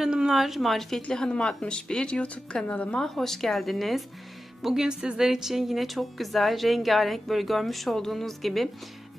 Merhabalar hanımlar, Marifetli Hanım 61 YouTube kanalıma hoş geldiniz. Bugün sizler için yine çok güzel, rengarenk böyle görmüş olduğunuz gibi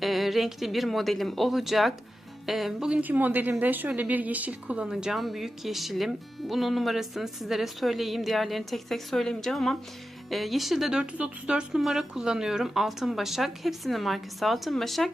e, renkli bir modelim olacak. E, bugünkü modelimde şöyle bir yeşil kullanacağım, büyük yeşilim. Bunun numarasını sizlere söyleyeyim, diğerlerini tek tek söylemeyeceğim ama e, yeşilde 434 numara kullanıyorum, Altın Başak. Hepsinin markası Altın Başak.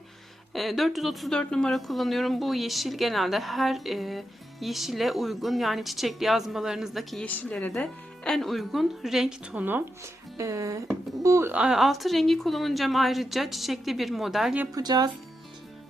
E, 434 numara kullanıyorum. Bu yeşil genelde her... E, yeşile uygun yani çiçekli yazmalarınızdaki yeşillere de en uygun renk tonu. Ee, bu altı rengi kullanacağım ayrıca çiçekli bir model yapacağız.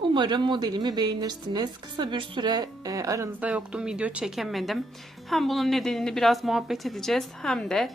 Umarım modelimi beğenirsiniz. Kısa bir süre e, aranızda yoktum video çekemedim. Hem bunun nedenini biraz muhabbet edeceğiz hem de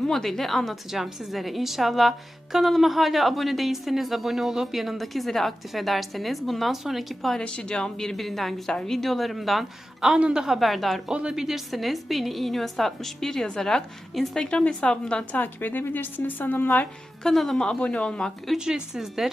modeli anlatacağım sizlere inşallah. Kanalıma hala abone değilseniz abone olup yanındaki zili aktif ederseniz bundan sonraki paylaşacağım birbirinden güzel videolarımdan anında haberdar olabilirsiniz. Beni iğniöz 61 yazarak Instagram hesabımdan takip edebilirsiniz hanımlar. Kanalıma abone olmak ücretsizdir.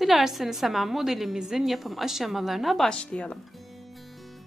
Dilerseniz hemen modelimizin yapım aşamalarına başlayalım.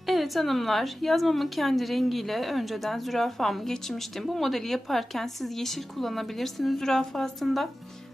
Evet hanımlar yazmamın kendi rengiyle önceden zürafamı geçmiştim. Bu modeli yaparken siz yeşil kullanabilirsiniz zürafasında.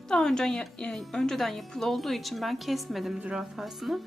Daha önce önceden yapılı olduğu için ben kesmedim zürafasını.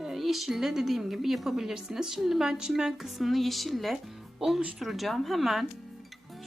Ee, yeşille dediğim gibi yapabilirsiniz. Şimdi ben çimen kısmını yeşille oluşturacağım. Hemen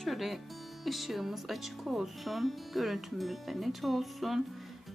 şöyle ışığımız açık olsun. Görüntümüz de net olsun.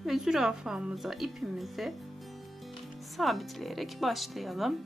Ve zürafamıza ipimizi sabitleyerek başlayalım.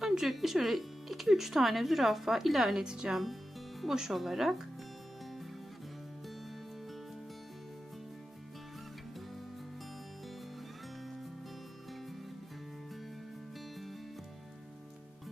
Öncelikle şöyle 2-3 tane zürafa ilerleteceğim boş olarak.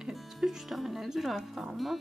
Evet 3 tane zürafamı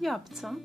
yaptım.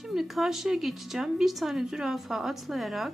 Şimdi karşıya geçeceğim. Bir tane zürafa atlayarak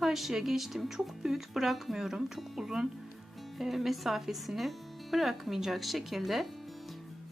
karşıya geçtim. Çok büyük bırakmıyorum. Çok uzun e, mesafesini bırakmayacak şekilde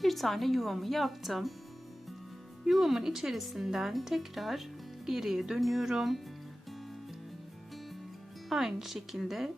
bir tane yuvamı yaptım. Yuvamın içerisinden tekrar geriye dönüyorum. Aynı şekilde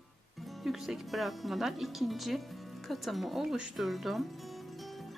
yüksek bırakmadan ikinci katımı oluşturdum.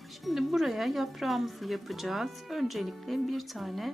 Şimdi buraya yaprağımızı yapacağız. Öncelikle bir tane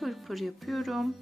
pırpır yapıyorum.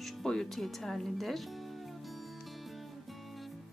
Şu boyut yeterlidir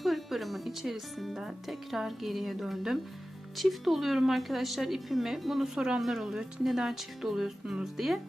pırpırımın içerisinden tekrar geriye döndüm. Çift doluyorum arkadaşlar ipimi. Bunu soranlar oluyor. Neden çift doluyorsunuz diye.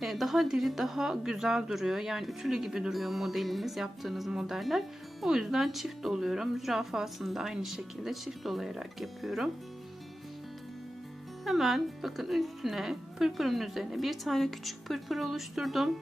Ee, daha diri, daha güzel duruyor. Yani ütülü gibi duruyor modeliniz, yaptığınız modeller. O yüzden çift doluyorum. Zürafasını da aynı şekilde çift dolayarak yapıyorum. Hemen bakın üstüne pırpırın üzerine bir tane küçük pırpır oluşturdum.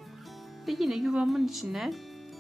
Ve yine yuvamın içine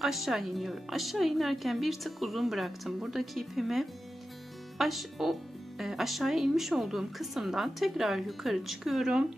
aşağı iniyorum. Aşağı inerken bir tık uzun bıraktım buradaki ipimi. Aş o e, aşağıya inmiş olduğum kısımdan tekrar yukarı çıkıyorum.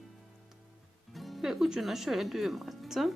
Ve ucuna şöyle düğüm attım.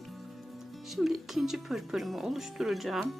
Şimdi ikinci pırpırımı oluşturacağım.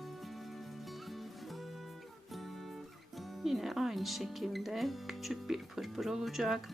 Yine aynı şekilde küçük bir pırpır olacak.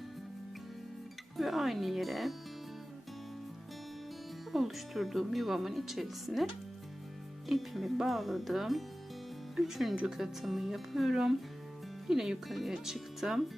Ve aynı yere oluşturduğum yuvamın içerisine ipimi bağladım. Üçüncü katımı yapıyorum. Yine yukarıya çıktım.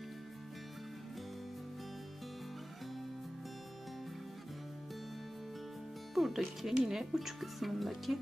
Buradaki yine uç kısmındaki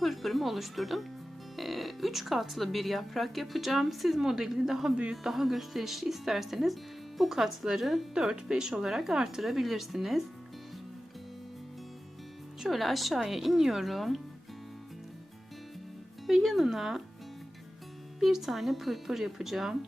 pırpırımı oluşturdum. 3 ee, katlı bir yaprak yapacağım. Siz modeli daha büyük, daha gösterişli isterseniz bu katları 4-5 olarak artırabilirsiniz. Şöyle aşağıya iniyorum ve yanına bir tane pırpır yapacağım.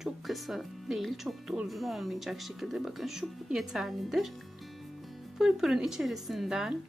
Çok kısa değil, çok da uzun olmayacak şekilde bakın şu yeterlidir. Pırpırın içerisinden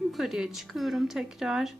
yukarıya çıkıyorum tekrar.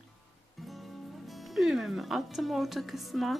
Düğümümü attım orta kısma.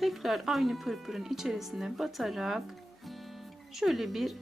Tekrar aynı pırpırın içerisine batarak şöyle bir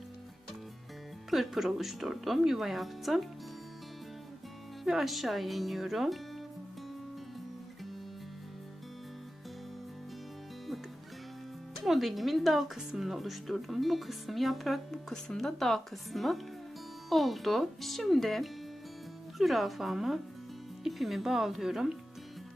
pırpır oluşturdum. Yuva yaptım ve aşağıya iniyorum. Bakın. Modelimin dal kısmını oluşturdum. Bu kısım yaprak, bu kısım da dal kısmı oldu. Şimdi zürafamı ipimi bağlıyorum.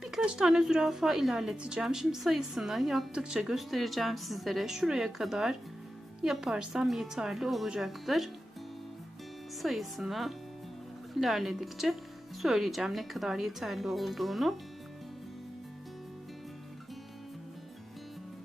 birkaç tane zürafa ilerleteceğim. Şimdi sayısını yaptıkça göstereceğim sizlere. Şuraya kadar yaparsam yeterli olacaktır. Sayısını ilerledikçe söyleyeceğim ne kadar yeterli olduğunu.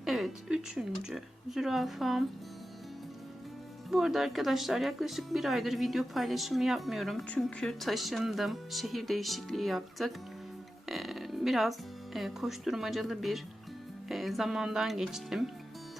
Evet, üçüncü zürafam. Bu arada arkadaşlar yaklaşık bir aydır video paylaşımı yapmıyorum. Çünkü taşındım, şehir değişikliği yaptık. Ee, biraz e, koşturmacalı bir e, zamandan geçtim.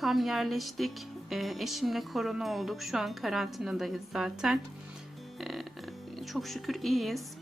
Tam yerleştik. E, eşimle korona olduk. Şu an karantinadayız zaten. Çok şükür iyiyiz.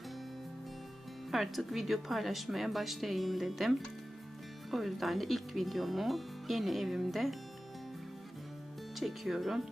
Artık video paylaşmaya başlayayım dedim. O yüzden de ilk videomu yeni evimde çekiyorum.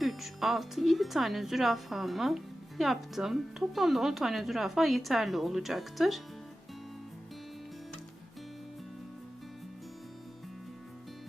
3, 6, 7 tane zürafamı yaptım. Toplamda 10 tane zürafa yeterli olacaktır.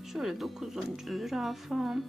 Şöyle 9. zürafam.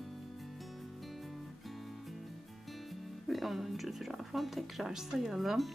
Ve 10. zürafam. Tekrar sayalım.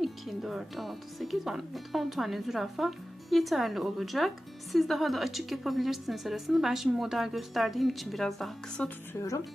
2, 4, 6, 8, 10. Evet, 10 tane zürafa yeterli olacak. Siz daha da açık yapabilirsiniz arasını. Ben şimdi model gösterdiğim için biraz daha kısa tutuyorum.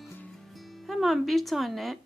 Hemen bir tane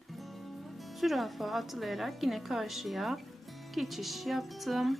zürafa atlayarak yine karşıya geçiş yaptım.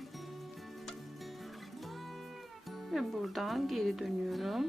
Ve buradan geri dönüyorum.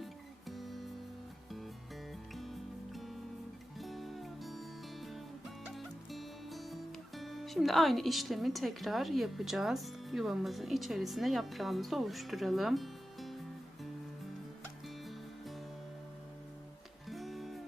Şimdi aynı işlemi tekrar yapacağız. Yuvamızın içerisine yaprağımızı oluşturalım.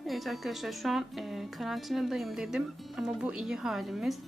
Evet arkadaşlar şu an e, karantinadayım dedim ama bu iyi halimiz.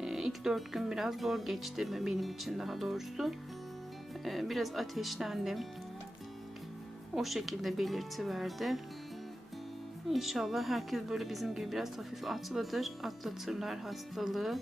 E, ilk 4 gün biraz zor geçti benim için daha doğrusu. E, biraz ateşlendim. O şekilde belirti verdi. İnşallah herkes böyle bizim gibi biraz hafif atladır, atlatırlar hastalığı.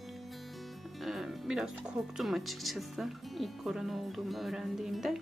E, biraz korktum açıkçası ilk korona olduğumu öğrendiğimde.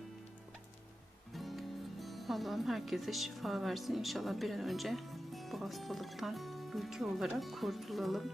Allah'ım herkese şifa versin. İnşallah bir an önce bu hastalıktan ülke olarak kurtulalım.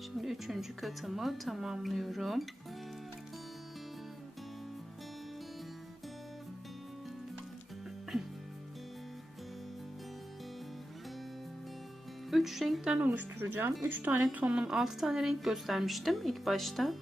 Şimdi üçüncü katımı tamamlıyorum. Üç renkten oluşturacağım. Üç tane tonum, altı tane renk göstermiştim ilk başta.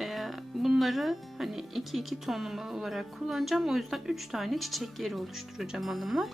Ee, bunları hani 2-2 tonlama olarak kullanacağım. O yüzden 3 tane çiçek yeri oluşturacağım hanımlar.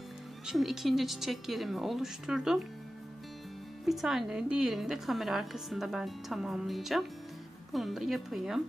Şimdi ikinci çiçek yerimi oluşturdum. Bir tane diğerini de kamera arkasında ben tamamlayacağım. Bunu da yapayım.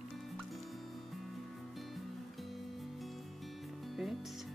Evet.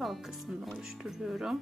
Bal kısmını oluşturuyorum.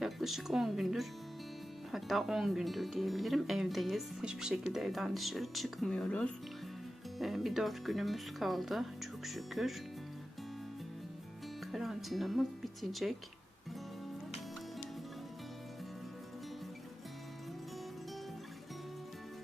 Yaklaşık 10 gündür Hatta 10 gündür diyebilirim evdeyiz. Hiçbir şekilde evden dışarı çıkmıyoruz. Ee, bir 4 günümüz kaldı çok şükür. Karantinamız bitecek.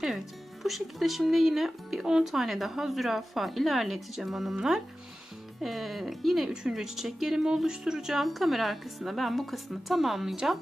Evet bu şekilde şimdi yine bir 10 tane daha zürafa ilerleteceğim hanımlar. Ee, yine üçüncü çiçek yerimi oluşturacağım. Kamera arkasında ben bu kısmı tamamlayacağım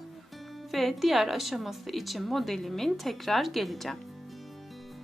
ve diğer aşaması için modelimin tekrar geleceğim.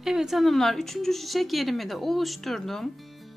Evet hanımlar 3. çiçek yerimi de oluşturdum.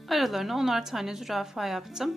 Aralarına onar tane zürafa yaptım.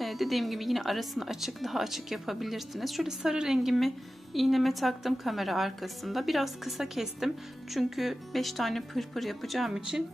Ee, dediğim gibi yine arasını açık daha açık yapabilirsiniz. Şöyle sarı rengimi iğneme taktım kamera arkasında. Biraz kısa kestim. Çünkü 5 tane pırpır yapacağım için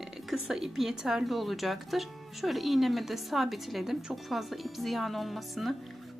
e, kısa ip yeterli olacaktır. Şöyle iğneme de sabitledim. Çok fazla ip ziyan olmasını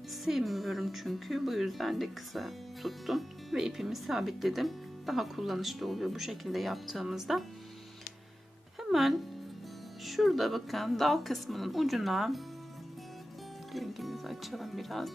sevmiyorum çünkü. Bu yüzden de kısa tuttum ve ipimi sabitledim. Daha kullanışlı oluyor bu şekilde yaptığımızda. Hemen şurada bakın dal kısmının ucuna rengimizi açalım biraz.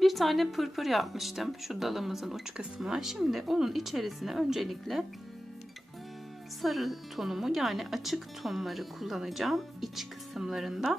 Bir tane pırpır yapmıştım şu dalımızın uç kısmına. Şimdi onun içerisine öncelikle sarı tonumu yani açık tonları kullanacağım iç kısımlarında.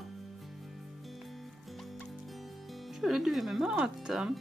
Şöyle düğümümü attım.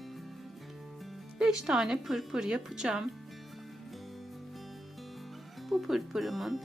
5 tane pırpır yapacağım. Bu pırpırımın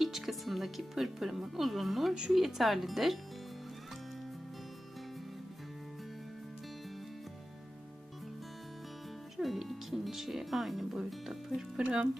iç kısımdaki pırpırımın uzunluğu şu yeterlidir. Şöyle İkinci aynı boyutta pırpırım.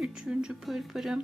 Üçüncü pırpırım.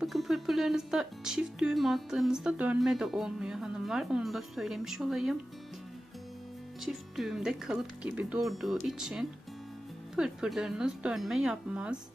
Bakın pırpırlarınızda çift düğüm attığınızda dönme de olmuyor hanımlar. Onu da söylemiş olayım. Çift düğümde kalıp gibi durduğu için pırpırlarınız dönme yapmaz.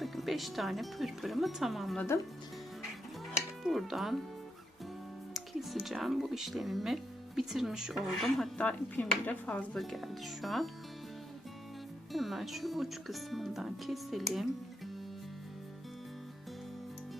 Bakın 5 tane pırpırımı tamamladım. Buradan keseceğim. Bu işlemimi bitirmiş oldum. Hatta ipim bile fazla geldi şu an. Hemen şu uç kısmından keselim.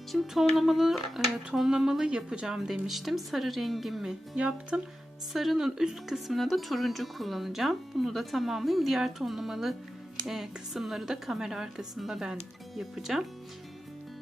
Şimdi tonlamalı e, tonlamalı yapacağım demiştim. Sarı rengimi yaptım. Sarının üst kısmına da turuncu kullanacağım. Bunu da tamamlayayım. Diğer tonlamalı e, kısımları da kamera arkasında ben yapacağım.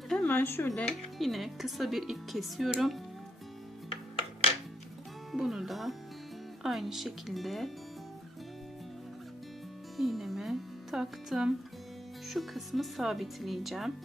Hemen şöyle yine kısa bir ip kesiyorum. Bunu da aynı şekilde taktım. Şu kısmı sabitleyeceğim.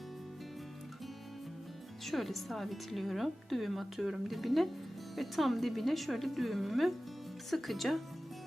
Şöyle sabitliyorum. Düğüm atıyorum dibine ve tam dibine şöyle düğümümü sıkıca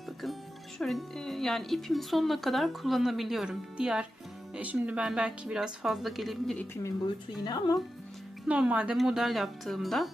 bakın şöyle e, yani ipimi sonuna kadar kullanabiliyorum. Diğer e, şimdi ben belki biraz fazla gelebilir ipimin boyutu yine ama normalde model yaptığımda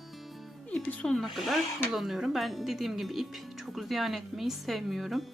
ipi sonuna kadar kullanıyorum. Ben dediğim gibi ip çok ziyan etmeyi sevmiyorum.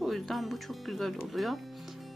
O yüzden bu çok güzel oluyor.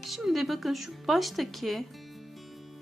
Şimdi bakın şu baştaki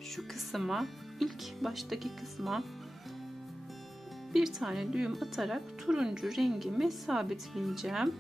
şu kısma ilk baştaki kısma bir tane düğüm atarak turuncu rengimi sabitleyeceğim.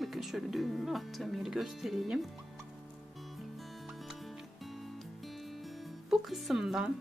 Bakın şöyle düğümümü attığım yeri göstereyim. Bu kısımdan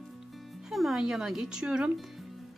hemen yana geçiyorum.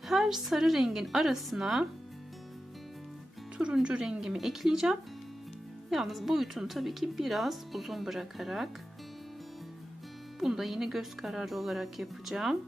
Her sarı rengin arasına turuncu rengimi ekleyeceğim. Yalnız boyutunu tabii ki biraz uzun bırakarak. Bunu da yine göz kararı olarak yapacağım.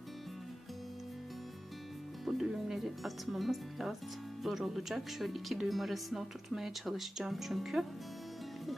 Bu düğümleri atmamız biraz zor olacak. Şöyle iki düğüm arasına oturtmaya çalışacağım çünkü.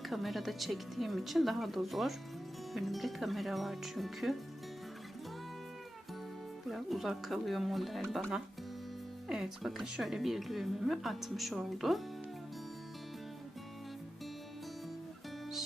Kamerada çektiğim için daha da zor. Önümde kamera var çünkü. Biraz uzak kalıyor model bana. Evet bakın şöyle bir düğümümü atmış oldu.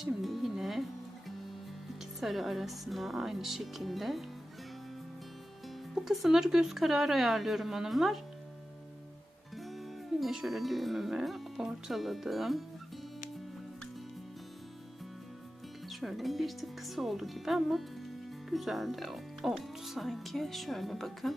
Şimdi yine iki sarı arasına aynı şekilde bu kısımları göz kararı ayarlıyorum hanımlar. Yine şöyle düğümümü ortaladım. Şöyle bir tık kısa oldu gibi ama güzel de oldu sanki. Şöyle bakın.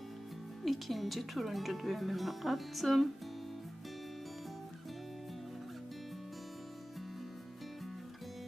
ikinci turuncu düğümümü attım.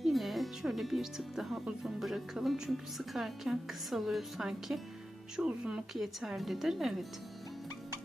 Yine şöyle bir tık daha uzun bırakalım. Çünkü sıkarken kısalıyor sanki. Şu uzunluk yeterlidir. Evet.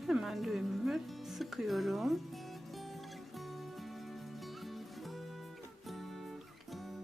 Hemen düğümümü sıkıyorum.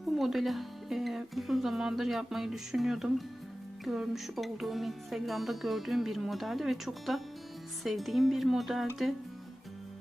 Bu modeli e, uzun zamandır yapmayı düşünüyordum. Görmüş olduğum Instagram'da gördüğüm bir modeldi ve çok da sevdiğim bir modeldi.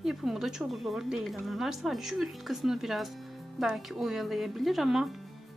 Yapımı da çok zor değil hanımlar. Sadece şu üst kısmı biraz belki oyalayabilir ama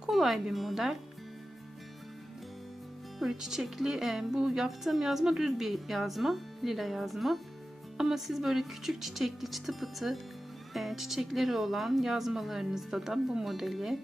kolay bir model. Böyle çiçekli e, bu yaptığım yazma düz bir yazma lila yazma ama siz böyle küçük çiçekli çıtı pıtı e, çiçekleri olan yazmalarınızda da bu modeli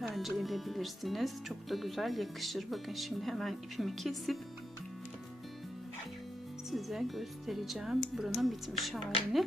tercih edebilirsiniz. Çok da güzel yakışır. Bakın şimdi hemen ipimi kesip size göstereceğim buranın bitmiş halini.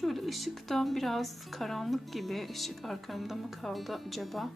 Şöyle ışıkta biraz karanlık gibi ışık arkamda mı kaldı acaba?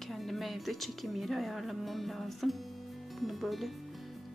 Kendime evde çekim yeri ayarlamam lazım. Bunu böyle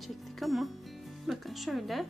çektik ama bakın şöyle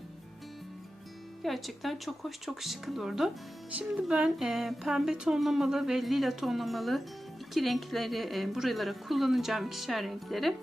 gerçekten çok hoş çok şık durdu. Şimdi ben e, pembe tonlamalı ve lila tonlamalı iki renkleri e, buralara kullanacağım ikişer renkleri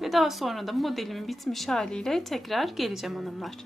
ve daha sonra da modelimin bitmiş haliyle tekrar geleceğim hanımlar.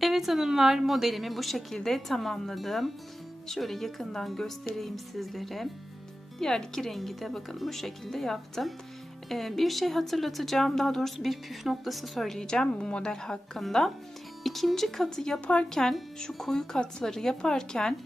Evet hanımlar modelimi bu şekilde tamamladım. Şöyle yakından göstereyim sizlere. Diğer iki rengi de bakın bu şekilde yaptım. Ee, bir şey hatırlatacağım. Daha doğrusu bir püf noktası söyleyeceğim bu model hakkında. İkinci katı yaparken şu koyu katları yaparken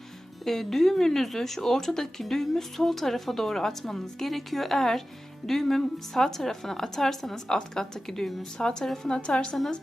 e, düğümünüzü şu ortadaki düğümü sol tarafa doğru atmanız gerekiyor. Eğer düğümün sağ tarafına atarsanız alt kattaki düğümün sağ tarafına atarsanız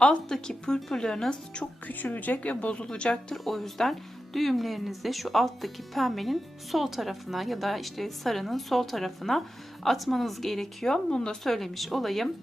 alttaki pırpırlarınız çok küçülecek ve bozulacaktır. O yüzden düğümlerinizi şu alttaki pembenin sol tarafına ya da işte sarının sol tarafına atmanız gerekiyor. Bunu da söylemiş olayım.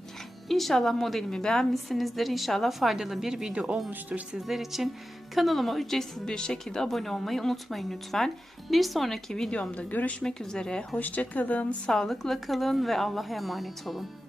İnşallah modelimi beğenmişsinizdir. İnşallah faydalı bir video olmuştur sizler için. Kanalıma ücretsiz bir şekilde abone olmayı unutmayın lütfen. Bir sonraki videomda görüşmek üzere. Hoşçakalın, sağlıkla kalın ve Allah'a emanet olun.